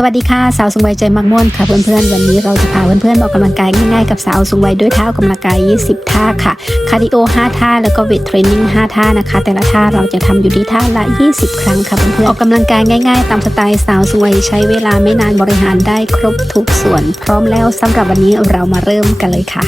สวัสดีค่ะสาวสูงวัยใจมักม่วนค่ะเพื่อนๆวันนี้เราจะพาเพื่อนๆออกกำลังกายง่ายๆกับสาวสูงวัยด้วยท่าออกกำลังกาย 20 ท่าค่ะคาร์ดิโอ 5 ท่าแล้วก็เวทเทรนนิ่ง 5 ท่านะคะ แต่ละท่าเราจะทำอยู่ที่ท่าละ 20 ครั้งค่ะเพื่อนๆออกกำลังกายง่ายๆ ตามสไตล์สาวสูงวัยใช้เวลาไม่นานบริหารได้ครบทุกส่วน พร้อมแล้วสำหรับวันนี้เรามาเริ่มกันเลยค่ะ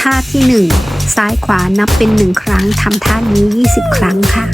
ท่าที่ 1 ซ้ายขวานับเป็น 1 ครั้งทำท่านี้ 20 ครั้งค่ะ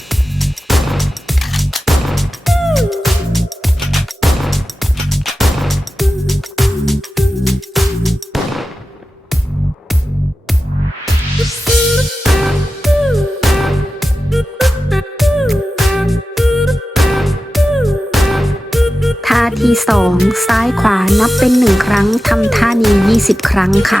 2 ซ้ายขวานับเป็น 1 ครั้งทำท่านี้ 20 ครั้งค่ะ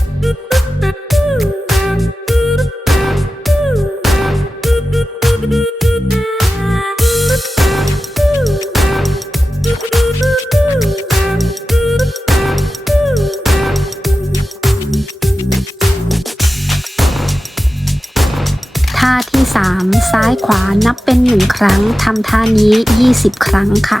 ครั้งทำท่านี้ 20 ครั้งค่ะ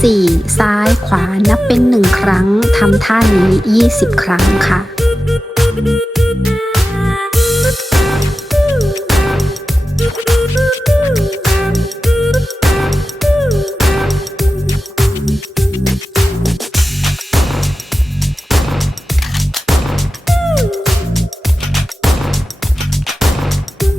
4 ซ้ายขวานับเป็น 1 ครั้งทำท่านี้ 20 ครั้งค่ะ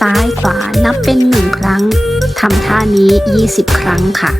ซ้ายขวานับเป็น 1 ครั้งทำท่านี้ 20 ครั้งค่ะ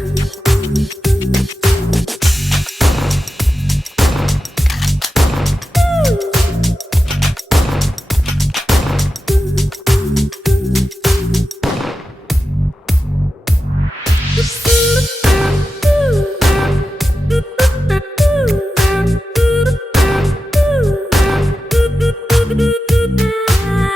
ท่า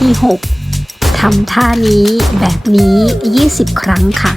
ที่ 6ทำท่านี้แบบนี้ 20 ครั้งค่ะ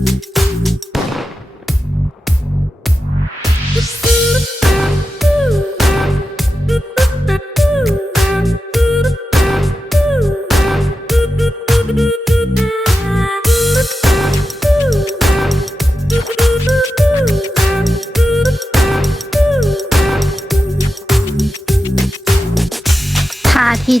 ที่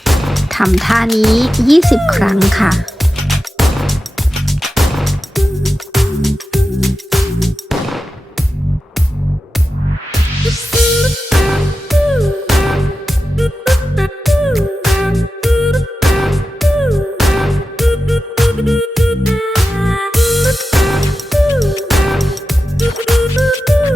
7ทำท่านี้ 20 ครั้งค่ะ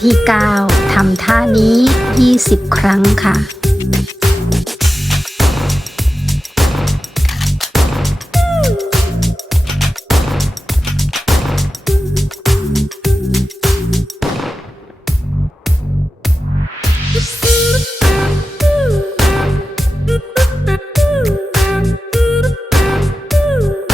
ท่าที่ 9ทำท่านี้ 20 ครั้งค่ะ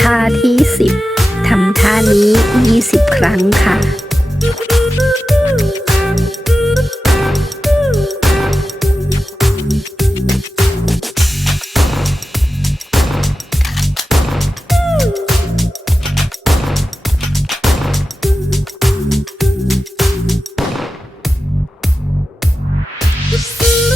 ท่าที่ 10ทำท่านี้ 20 ครั้งค่ะ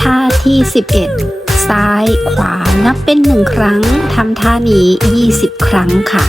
ท่าที่ 11 ซ้ายขวานับเป็นหนึ่งครั้งทำท่านี้ 20 ครั้งค่ะ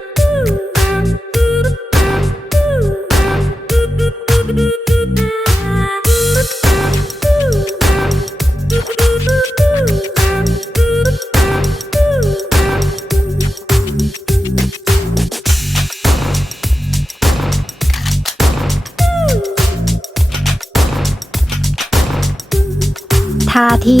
ท่าที่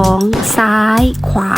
12 ซ้าย ขวา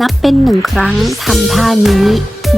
นับเป็นหนึ่งครั้งทำท่านี้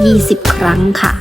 20 ครั้งค่ะ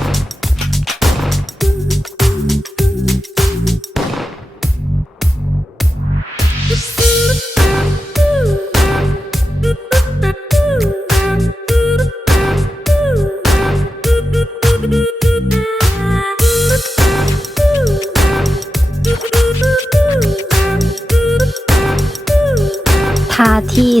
ที่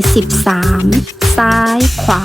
13 ซ้ายขวา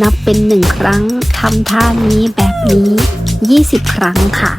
นับเป็นหนึ่งครั้งทำท่านี้แบบนี้ 20 ครั้งค่ะ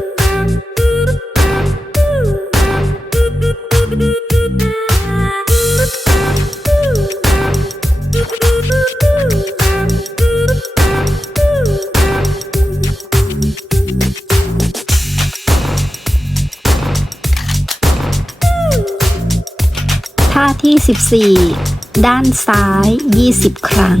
14 ด้านซ้าย 20 ครั้ง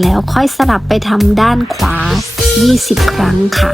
แล้วค่อยสลับไปทำด้านขวา 20 ครั้งค่ะ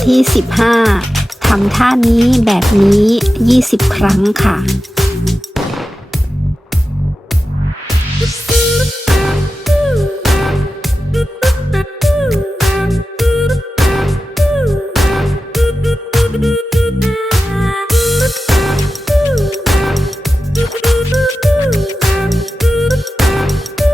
ท่าที่ 15ทำท่านี้แบบนี้ 20 ครั้งค่ะ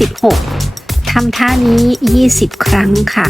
16ทำท่านี้ 20 ครั้งค่ะ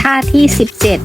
ท่าที่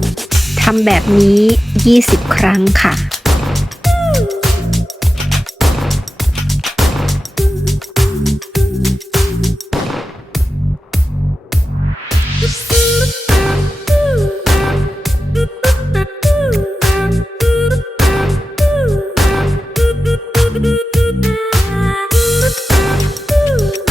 17ทำแบบนี้ 20 ครั้งค่ะ ท่า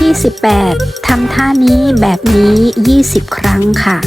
ที่ 18 ทำท่านี้แบบนี้ 20 ครั้งค่ะ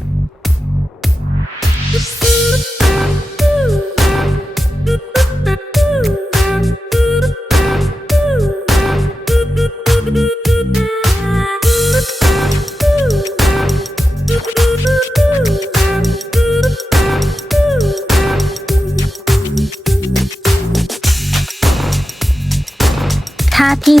ท่าที่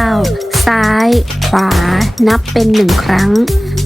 19 ซ้าย ขวา นับเป็นหนึ่งครั้ง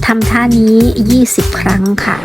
ทำท่านี้ 20 ครั้งค่ะ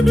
ท่า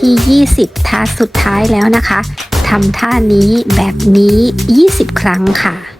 ที่ 20 ท่าสุดท้ายแล้วนะคะทำท่านี้แบบนี้ 20 ครั้งค่ะ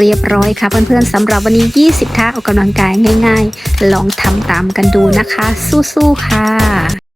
เรียบร้อยค่ะเพื่อนๆสำหรับวันนี้ 20 ท่าออกกำลังกายง่าย ๆ ลองทำตามกันดูนะคะ สู้ๆค่ะ